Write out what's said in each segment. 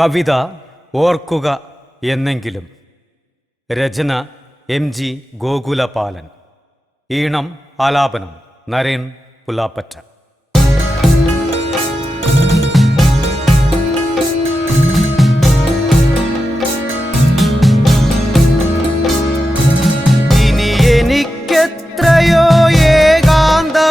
കവിത ഓർക്കുക എന്നെങ്കിലും. രചന എം ജി ഗോകുലപാലൻ. ഈണം ആലാപനം നരേൻ പുലാപ്പറ്റ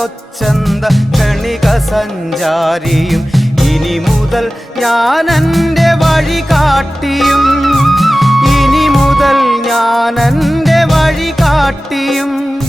സ്വച്ഛന്ത ക്ഷണിക സഞ്ചാരിയും. ഇനി മുതൽ ഞാൻ എന്റെ വഴി കാട്ടിയും. ഇനി മുതൽ ഞാൻ എന്റെ വഴി കാട്ടിയും.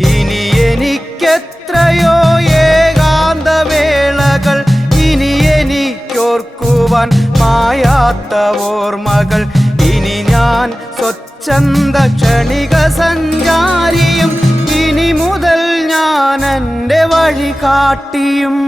ഇനി എനിക്കെത്രയോ ഏകാന്തവേളകൾ. ഇനി എനിക്കോർക്കുവാൻ മായാത്ത ഓർമ്മകൾ. ഇനി ഞാൻ സ്വച്ഛന്ത ക്ഷണിക സഞ്ചാരിയും. ഇനി മുതൽ ഞാൻ എന്റെ വഴി കാട്ടിയും.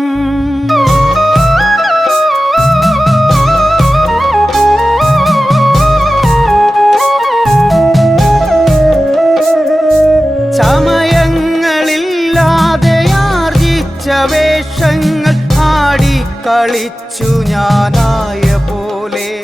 വേഷങ്ങൾ ആടിക്കളിച്ചു ഞാനായ പോലെ.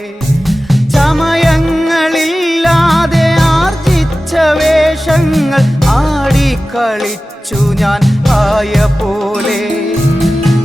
ആടിക്കളിച്ചു ഞാൻ ആയ പോലെ.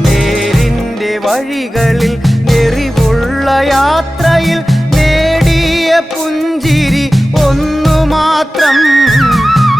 നേരിന്റെ വഴികളിൽ നെറിവുള്ള യാത്രയിൽ നേടിയ പുഞ്ചിരി ഒന്നു മാത്രം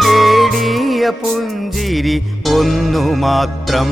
നേടിയ പുഞ്ചിരി ഒന്നു മാത്രം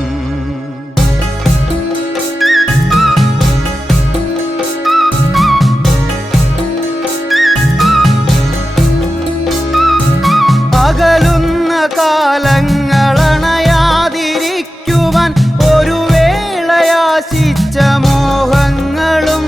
കാലങ്ങളണയാതിരിക്കുവാൻ ഒരു വേളയാശിച്ച മോഹങ്ങളും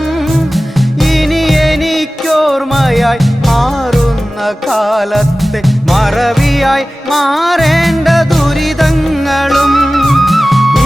ഇനി എനിക്കോർമ്മയായി മാറുന്ന കാലത്തെ മറവിയായി മാറേണ്ട ദുരിതങ്ങളും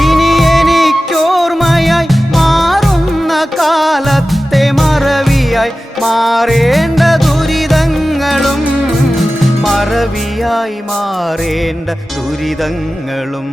ഇനി എനിക്കോർമ്മയായി മാറുന്ന കാലത്തെ മറവിയായി മാറേണ്ട മറവിയായി മാറേണ്ട ദുരിതങ്ങളും.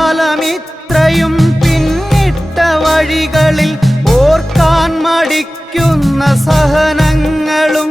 ഇക്കാലമിത്രയും പിന്നിട്ട വഴികളിൽ ഓർക്കാൻ മടിക്കുന്ന സഹനങ്ങളും.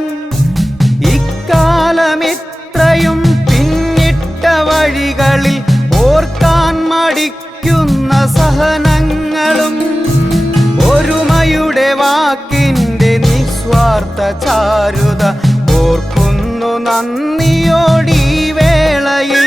ഇക്കാലമിത്രയും പിന്നിട്ട വഴികളിൽ ചാരുത ഓർക്കുന്നു നന്ദിയോടി വേളയിൽ.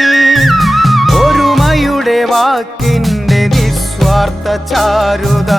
ഒരുമയുടെ വാക്കിന്റെ നിസ്വാർത്ഥ ചാരുത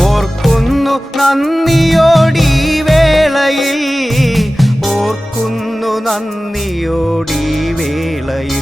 ഓർക്കുന്നു നന്ദിയോടി വേളയിൽ. ഓർക്കുന്നു നന്ദിയോടി വേളയിൽ.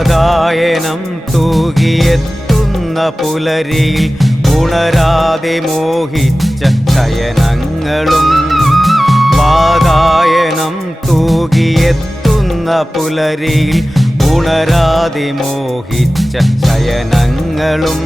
വാതായനം തൂകിയെത്തുന്ന പുലരിയിൽ ഉണരാതെ മോഹിച്ച ശയനങ്ങളും. വാതായനം തൂകിയെത്തുന്ന പുലരിയിൽ ഉണരാതെ മോഹിച്ച ശയനങ്ങളും.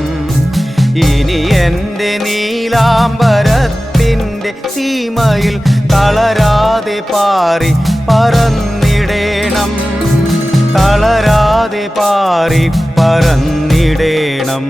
ഇനി എന്റെ നീലാംബരത്തിന്റെ സീമയിൽ തളരാതെ പാറി പറന്നിടേണം. തളരാതെ പാറി പറന്നിടേണം.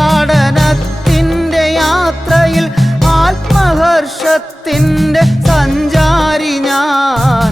ദേശാടനത്തിന്റെ യാത്രയിൽ ആത്മഹർഷത്തിന്റെ സഞ്ചാരി ഞാൻ.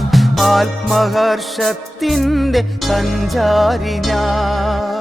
ആത്മഹർഷത്തിന്റെ സഞ്ചാരി ഞാൻ.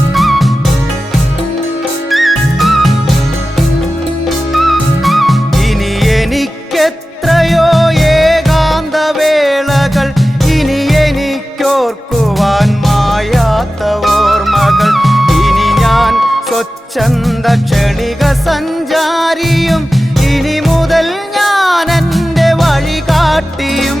സ്വച്ഛന്ത ക്ഷണിക സഞ്ചാരിയും ഇനി മുതൽ ഞാൻ എന്റെ വഴി കാട്ടിയും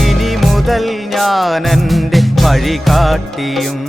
ഇനി മുതൽ ഞാൻ എന്റെ വഴി കാട്ടിയും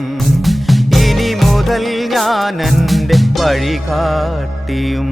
ഇനി മുതൽ ഞാൻ എന്റെ വഴി കാട്ടിയും.